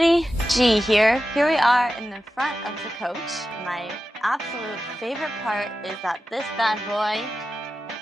everybody, G here. Here we are in the front of the coach. My absolute favorite part is that this bad boy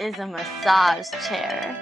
is a massage chair.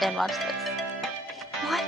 And watch this. What?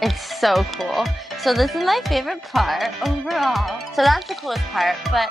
It's so cool. So this is my favorite part overall. So that's the coolest part, but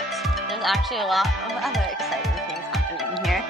there's actually a lot of other exciting.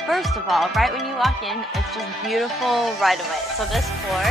First of all, right when you walk in, it's just beautiful right away. So this floor,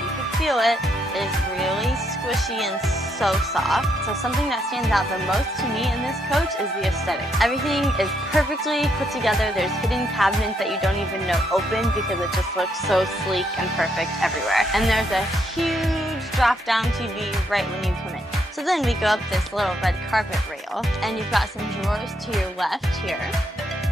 you can feel it, is really squishy and so soft. So something that stands out the most to me in this coach is the aesthetic. Everything is perfectly put together. There's hidden cabinets that you don't even know open because it just looks so sleek and perfect everywhere. And there's a huge drop down TV right when you come in. So then we go up this little red carpet rail and you've got some drawers to your left here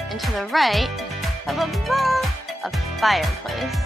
and to the right, a fireplace.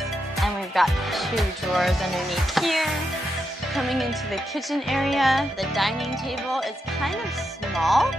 And we've got two drawers underneath here. Coming into the kitchen area, the dining table is kind of small,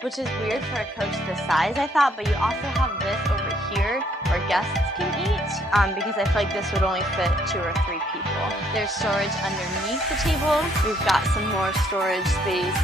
which is weird for a coach this size, I thought, but you also have this over here where guests can eat um, because I feel like this would only fit two or three people. There's storage underneath the table. We've got some more storage space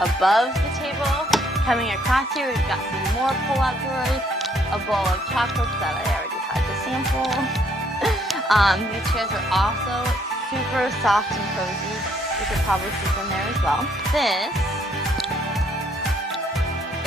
above the table. Coming across here, we've got some more pull-out drawers, a bowl of chocolates that I already had to sample. um, these chairs are also super soft and cozy. You could probably sleep in there as well. This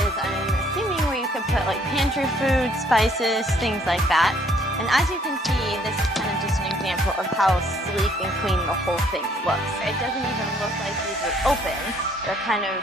is, I'm assuming, where you could put like pantry food, spices, things like that. And as you can see, this is kind of just an example of how sleek and clean the whole thing looks. It doesn't even look like these would open. They're kind of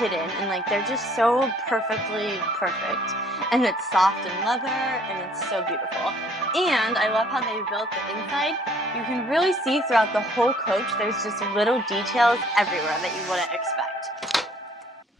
hidden and like they're just so perfectly perfect. And it's soft and leather and it's so beautiful. And I love how they built the inside. You can really see throughout the whole coach there's just little details everywhere that you wouldn't expect.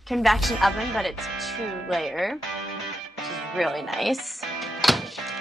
Convection oven but it's two layer which is really nice.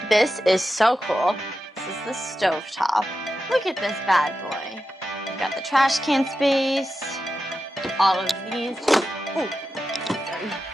This is so cool. This is the stove top. Look at this bad boy. We've got the trash can space. All of these Oh. oh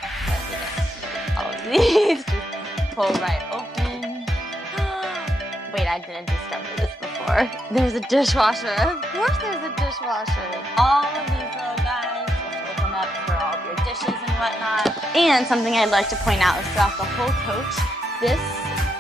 all of these just pull right open. Wait, I didn't discover this before. There's a dishwasher. Of course there's a dishwasher. All of these little guys open up for all of your dishes and whatnot. And something I'd like to point out is throughout the whole coach, this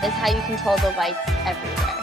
is how you control the lights everywhere.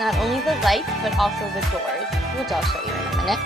Not only the lights, but also the doors, which I'll show you in a minute.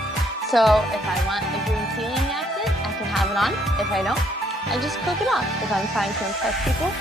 So if I want the green it on. If I don't, I just click it off. If I'm trying to impress people,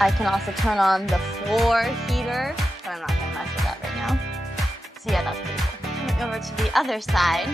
I can also turn on the floor heater, but I'm not gonna mess with that right now. So yeah, that's pretty cool. Coming over to the other side,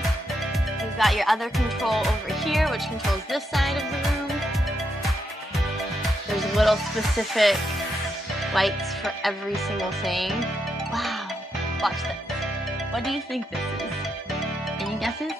you've got your other control over here, which controls this side of the room. There's little specific lights for every single thing. Wow, watch this. What do you think this is? Any guesses?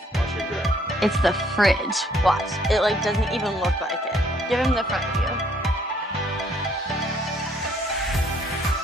It's the fridge. Watch. It like doesn't even look like it. Give him the front view.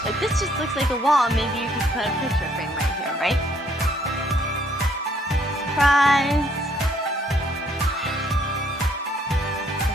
Like this just looks like a wall. Maybe you could put a picture frame right here, right? Surprise!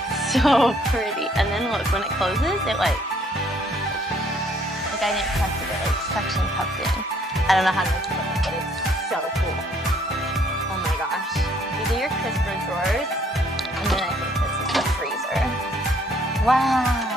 It's so pretty. And then look, when it closes, it like, like I didn't press it, it like suction cupped in. I don't know how to explain it, but it's These your crisper drawers. And then I think this is the freezer. Wow.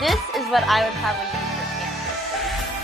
This is what I would probably use for pantry.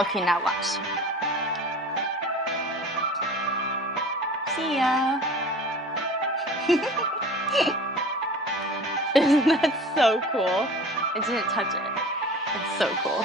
Okay, now watch. See ya. Isn't that so cool? I didn't touch it. It's so cool.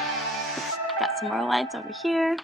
Got some more lights over here.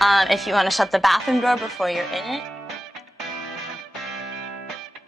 Um, if you want to shut the bathroom door before you're in it.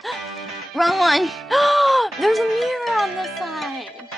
Wrong one. There's a mirror on this side.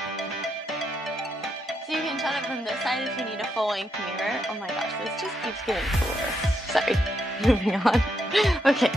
So you can shut it from this side if you need a full-length mirror. Oh my gosh, this just keeps getting cooler. Sorry, moving on. Okay,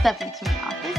step into my office.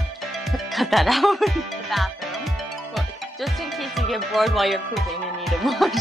Cut that out. the bathroom. Look, just in case you get bored while you're pooping and need to watch.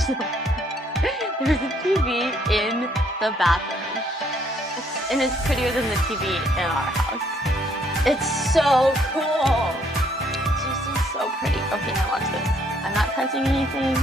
There's a TV in the bathroom and it's prettier than the TV in our house. It's so cool. It's just so pretty. Okay, now watch this. I'm not touching anything.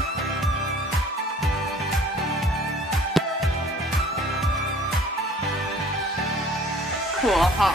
Cool, huh?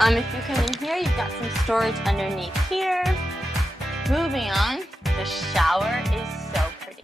Um, if you come in here, you've got some storage underneath here. Moving on, the shower is so pretty.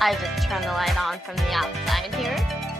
I just turn the light on from the outside here.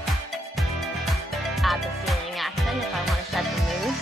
Add the ceiling accent if I want to set the mood.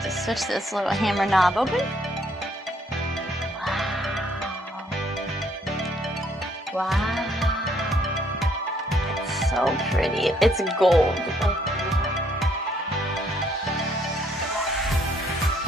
Just switch this little hammer knob open. Wow. Wow. It's so pretty. It's gold.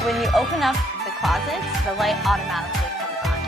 When you open up the closets, the light automatically comes on.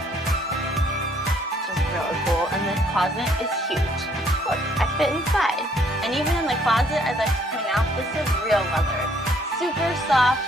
Which is really cool. And this closet is huge. Look, I fit inside. And even in the closet, as I point out, this is real leather. Super soft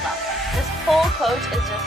leather. This whole coach is just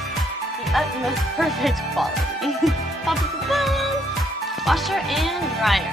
the utmost perfect quality. Washer and dryer.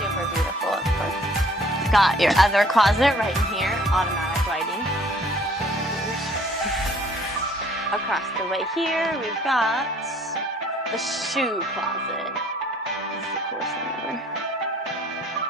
Super beautiful, of course. Got your other closet right in here, automatic lighting across the way here, we've got the shoe closet.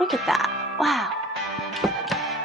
Look at that. Wow.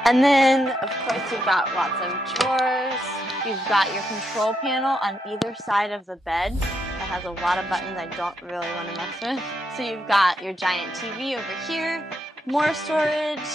And then, of course, you've got lots of drawers. You've got your control panel on either side of the bed that has a lot of buttons I don't really want to mess with. So you've got your giant TV over here, more storage,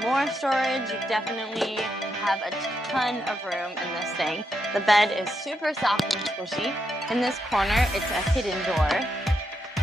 more storage. You definitely have a ton of room in this thing. The bed is super soft and squishy. In this corner, it's a hidden door.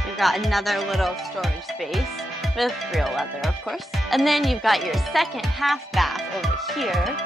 You've got another little storage space with real leather, of course. And then you've got your second half bath over here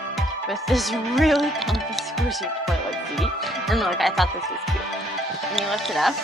with this really comfy, squishy toilet seat. And look, I thought this was cute. And you lift it up,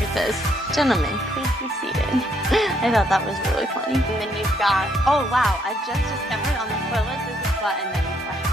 it says, gentlemen, please be seated. I thought that was really funny. And then you've got, oh wow, I just discovered on the toilet there's a button that you press.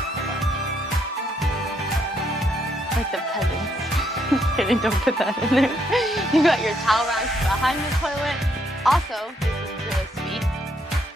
Like the peasants. Kidding, don't put that in there. You've got your towel racks behind the toilet. Also,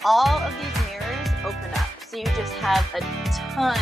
All of these mirrors open up, so you just have a ton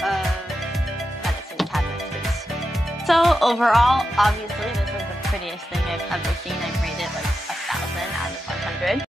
of medicine cabinet space. So overall, obviously, this is the prettiest thing I've ever seen. I'd rate it like a thousand out of 100.